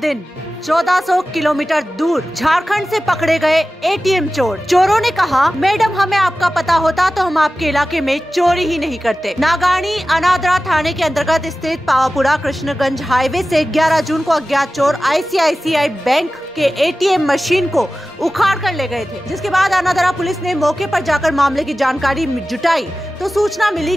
दिन 1400 किलोमीटर दूर झारखंड से पकड़े गए एटीएम चोर। चोरों ने कहा, मैडम, हमें आपका पता होता तो हम आपके इलाके में चोरी ही नहीं करते। नागानी अनादरा थाने के अंतर्गत स्थित पावापुरा कृष्णगंज हाईवे से 11 जून को अज्ञात चोर आईसीआईसीआई बैंक के एटीएम मशीन को उखाड़ कर ले गए थे। जिसके बाद अनादरा पुलिस ने मौके पर जाकर मामले की जानकारी जुटाई। तो सूचना मिली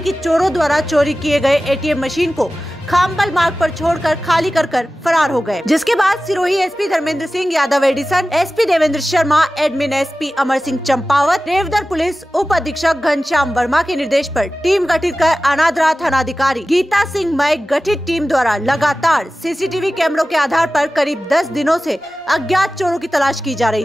कि चोरों द्वारा चोरी किए गए एटीएम मशीन को खामबल मार्ग पर छोड़कर, खाली कर कर फरार हो गए। जिसके बाद Sirohi SP Dharmendra Singh Yadav additional SP Devendra Sharma, admin SP Amar Singh Champawat Revdar police उप अधीक्षक घनश्याम वर्मा के निर्देश पर टीम गठित कर अनादरा थानाधिकारी गीता सिंह मय गठित टीम द्वारा लगातार सीसीटीवी कैमरों के आधार पर करीब 10 दिनों से अज्ञात चोरों की तलाश की जा रही,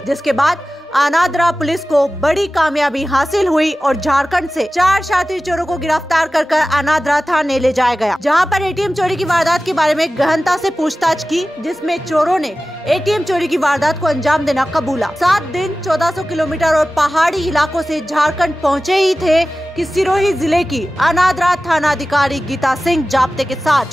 जिसके बाद अनादरा पुलिस को बड़ी कामयाबी हासिल हुई और झारखंड से चार शातिर चोरों को गिरफ़्तार कर कर अनादरा थाने ले जाया गया, जहाँ पर एटीएम चोरी की वारदात के बारे में गहनता से पूछताछ की, जिसमें चोरों ने एटीएम चोरी की वारदात को अंजाम देना कबूला। सात दिन 1400 किलोमीटर और पहाड़ी इलाकों से झारखंड पहुँचे ही थे कि सिरोही ज़िले की अनादरा थाना अधिकारी गीता सिंह जाप्ते के साथ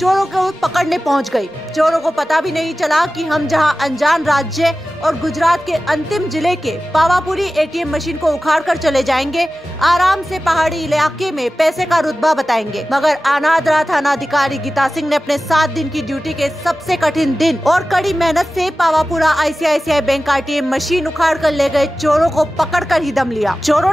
चोरों को पकड़ने पहुँच गई। चोरों को पता भी नहीं चला कि हम जहाँ अनजान राज्य और गुजरात के अंतिम ज़िले के पावापुरी एटीएम मशीन को उखाड़ कर चले जाएँगे। आराम से पहाड़ी इलाके में पैसे का रुतबा बताएँगे। मगर अनादरा थाना अधिकारी गीता सिंह ने अपने सात दिन की ड्यूटी के सबसे कठिन दिन और कड़ी मेहनत से Pavapura ICICI bank ATM machine उखाड़ कर ले गए चोरों को पकड़ कर ही दम लिया। चोरों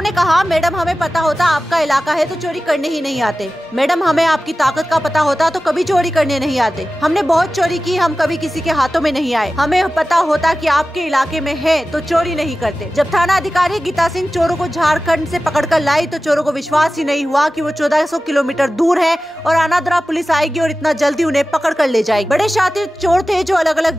ने कहा, मैडम, हमें पता होता आपका इलाका है तो चोरी करने ही नहीं आते। मैडम, हमें आपकी ताकत का पता होता तो कभी चोरी करने नहीं आते। हमने बहुत चोरी की, हम कभी किसी के हाथों में नहीं आए। हमें पता होता कि आपके इलाके में है तो चोरी नहीं करते। जब थाना अधिकारी गीता सिंह चोरों को झारखंड से पकड़कर लाई तो चोरों को विश्वास ही नहीं हुआ कि वो 1400 किलोमीटर दूर है और अनादरा पुलिस आएगी और इतना जल्दी उन्हें पकड़ कर ले जाएगी। बड़े शातिर चोर थे जो अलग अलग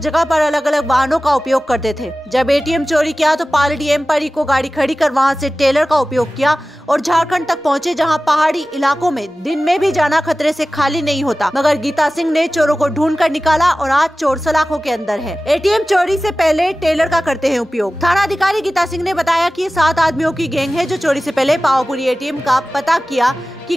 जगह पर अलग अलग वाहनों का उपयोग करते थे। जब एटीएम चोरी किया तो पालडी एम पर इको गाड़ी खड़ी कर वहाँ से टेलर का उपयोग किया और झारखंड तक पहुँचे, जहाँ पहाड़ी इलाकों में दिन में भी जाना खतरे से खाली नहीं होता। मगर गीता सिंह ने चोरों को ढूंढ कर निकाला और आज चोर सलाखों के अंदर है। एटीएम चोरी से पहले टेलर का करते हैं उपयोग। थाना अधिकारी गीता सिंह ने बताया कि सात आदमियों की गैंग है जो चोरी से पहले पावापुरी एटीएम का पता किया कि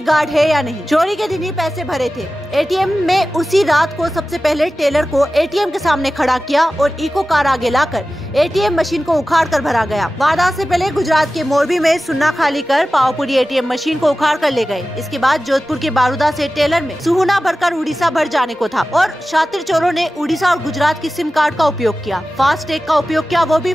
गार्ड है या नहीं? चोरी के दिन ही पैसे भरे थे। एटीएम में उसी रात को सबसे पहले टेलर को एटीएम के सामने खड़ा किया और इको कार आगे लाकर एटीएम मशीन को उखाड़ कर भरा गया। वारदात से पहले गुजरात के मोरबी में सुन्ना खाली कर पावपुरी एटीएम मशीन को उखाड़ कर ले गए। इसके बाद जोधपुर के बारूदा से टेलर में सुहुना भरकर उड़ीसा भर जाने को था और शातिर चोरों ने उड़ीसा और गुजरात की सिम कार्ड का उपयोग किया। फास्ट टैग का उपयोग किया, वो भी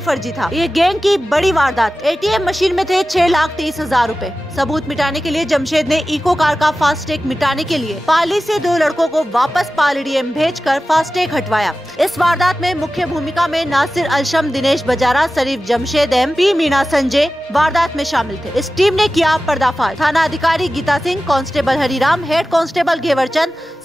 फर्जी था। ये गैंग की बड़ी वारदात। एटीएम मशीन में थे छह लाख तेईस हज़ार रूपए। सबूत मिटाने के लिए जमशेद ने इको कार का फास्टैग मिटाने के लिए पाली से दो लड़कों को वापस पालडीएम भेजकर फास्टैग हटवाया। इस वारदात में मुख्य भूमिका में नासिर अलशम, दिनेश बजारा, शरीफ जमशेद एम पी मीना संजय वारदात में शामिल थे। इस टीम ने किया पर्दाफाश। थाना अधिकारी Geeta Singh, constable Hariram, head constable Ghevarchand,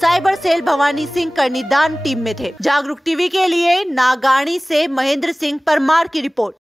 cyber cell Bhawani Singh Karnidan team में थे। जागरूक टीवी के लिए नागानी से महेंद्र सिंह परमार की रिपोर्ट।